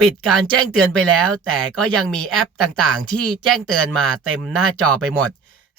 ปิดการแจ้งเตือนไปแล้ว แต่ก็ยังมีแอปต่างๆ ที่แจ้งเตือนมาเต็มหน้าจอไปหมด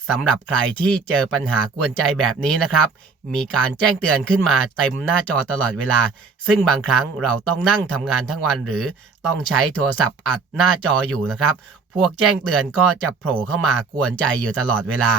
สำหรับใครที่เจอปัญหากวนใจแบบนี้นะครับ มีการแจ้งเตือนขึ้นมาเต็มหน้าจอตลอดเวลา ซึ่งบางครั้งเราต้องนั่งทำงานทั้งวันหรือต้องใช้โทรศัพท์อัดหน้าจออยู่นะครับ พวกแจ้งเตือนก็จะโผล่เข้ามากวนใจอยู่ตลอดเวลา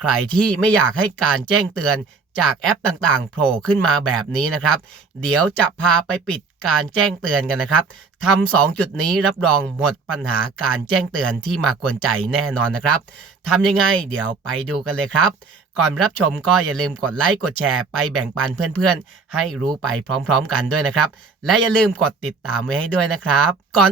ใครที่ไม่อยากให้การแจ้งเตือนจากแอปต่างๆ โผล่ขึ้นมาแบบนี้นะครับ เดี๋ยวจะพาไปปิดการแจ้งเตือนกันนะครับทำสองจุดนี้รับรองหมดปัญหาการแจ้งเตือนที่มากวนใจแน่นอนนะครับทำยังไงเดี๋ยวไปดูกันเลยครับ ก่อนรับชมก็อย่าลืมกดไลค์กดแชร์ไปแบ่งปันเพื่อนๆ ให้รู้ไปพร้อมๆกันด้วยนะครับ และอย่าลืมกดติดตามไว้ให้ด้วยนะครับ ก่อน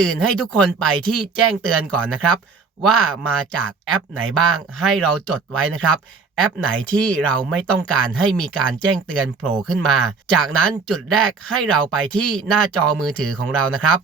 อื่นให้ทุกคนไปที่แจ้งเตือนก่อนนะครับ ว่ามาจากแอปไหนบ้าง ให้เราจดไว้นะครับแอปไหนที่เราไม่ต้องการให้มีการแจ้งเตือนโผล่ขึ้นมา จากนั้นจุดแรกให้เราไปที่หน้าจอมือถือของเรานะครับ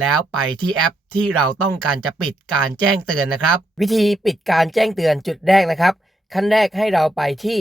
แล้วไปที่แอปที่เราต้องการจะปิดการแจ้งเตือนนะครับ วิธีปิดการแจ้งเตือนจุดแรกนะครับ ขั้นแรกให้เราไปที่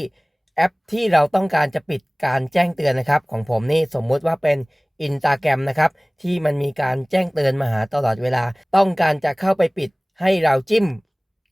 แอปที่เราต้องการจะปิดการแจ้งเตือนนะครับ ของผมนี่สมมุติว่าเป็นอินตาแกรมนะครับที่มันมีการแจ้งเตือนมาหาตลอดเวลา ต้องการจะเข้าไปปิด ให้เราจิ้ม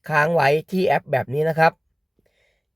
ค้างไว้ที่แอปแบบนี้นะครับ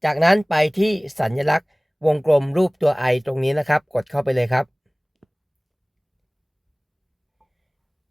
จากนั้นไปที่สัญลักษณ์วงกลมรูปตัวไอตรงนี้นะครับ กดเข้าไปเลยครับ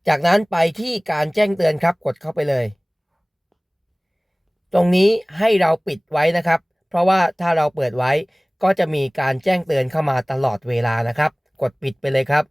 จากนั้นไปที่การแจ้งเตือนครับ กดเข้าไปเลย ตรงนี้ให้เราปิดไว้นะครับ เพราะว่าถ้าเราเปิดไว้ก็จะมีการแจ้งเตือนเข้ามาตลอดเวลานะครับ กดปิดไปเลยครับ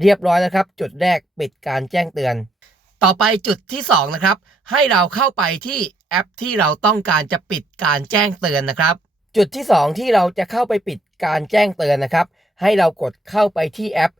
เรียบร้อยแล้วครับ จุดแรกปิดการแจ้งเตือน ต่อไปจุดที่ 2 นะครับ ให้เราเข้าไปที่แอปที่เราต้องการจะปิดการแจ้งเตือนนะครับ จุดที่ 2 ที่เราจะเข้าไปปิดการแจ้งเตือนนะครับ ให้เรากดเข้าไปที่แอป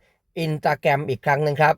Instagram อีกครั้งหนึ่งครับ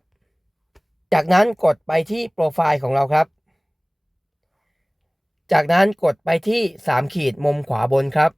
จากนั้นกดไปที่โปรไฟล์ของเราครับ จากนั้นกดไปที่ 3 ขีดมุมขวาบนครับ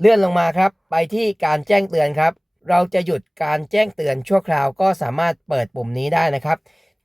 เลื่อนลงมาครับ ไปที่การแจ้งเตือนครับ เราจะหยุดการแจ้งเตือนชั่วคราวก็สามารถเปิดปุ่มนี้ได้นะครับ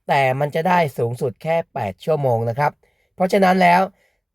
แต่มันจะได้สูงสุดแค่ 8 ชั่วโมงนะครับ เพราะฉะนั้นแล้ว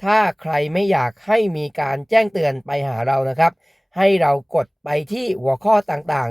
ถ้าใครไม่อยากให้มีการแจ้งเตือนไปหาเรานะครับ ให้เรากดไปที่หัวข้อต่าง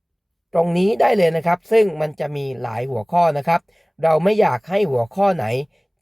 ๆ ตรงนี้ได้เลยนะครับ ซึ่งมันจะมีหลายหัวข้อนะครับ เราไม่อยากให้หัวข้อไหน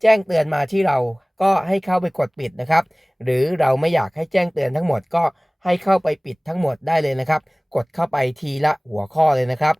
แจ้งเตือนมาที่เราก็ให้เข้าไปกดปิดนะครับ หรือเราไม่อยากให้แจ้งเตือนทั้งหมดก็ให้เข้าไปปิดทั้งหมดได้เลยนะครับ กดเข้าไปทีละหัวข้อเลยนะครับ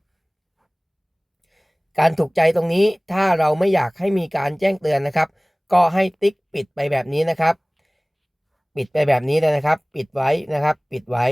การถูกใจตรงนี้ถ้าเราไม่อยากให้มีการแจ้งเตือนนะครับ ก็ให้ติ๊กปิดไปแบบนี้นะครับ ปิดไปแบบนี้เลยนะครับ ปิดไว้นะครับ ปิดไว้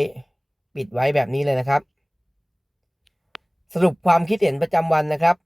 ปิดไว้แบบนี้เลยนะครับ สรุปความคิดเห็นประจำวันนะครับ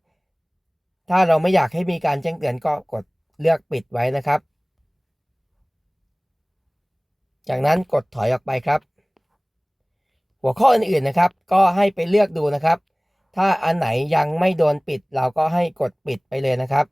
ถ้าเราไม่อยากให้มีการแจ้งเตือนก็กดเลือกปิดไว้นะครับ จากนั้นกดถอยออกไปครับ หัวข้ออื่นๆนะครับ ก็ให้ไปเลือกดูนะครับ ถ้าอันไหนยังไม่โดนปิด เราก็ให้กดปิดไปเลยนะครับ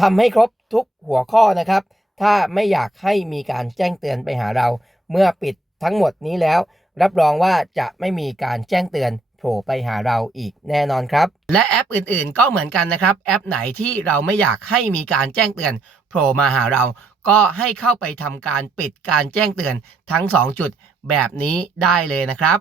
ทำให้ครบทุกหัวข้อนะครับ ถ้าไม่อยากให้มีการแจ้งเตือนไปหาเรา เมื่อปิดทั้งหมดนี้แล้ว รับรองว่าจะไม่มีการแจ้งเตือนโผล่ไปหาเราอีกแน่นอนครับ และแอปอื่นๆ ก็เหมือนกันนะครับ แอปไหนที่เราไม่อยากให้มีการแจ้งเตือนโผล่มาหาเรา ก็ให้เข้าไปทำการปิดการแจ้งเตือนทั้ง 2 จุดแบบนี้ได้เลยนะครับ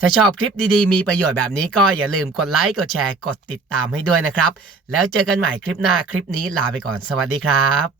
ถ้าชอบคลิปดีๆ มีประโยชน์แบบนี้ก็อย่าลืมกดไลค์ กดแชร์ กดติดตามให้ด้วยนะครับ แล้วเจอกันใหม่คลิปหน้าคลิปนี้ลาไปก่อน สวัสดีครับ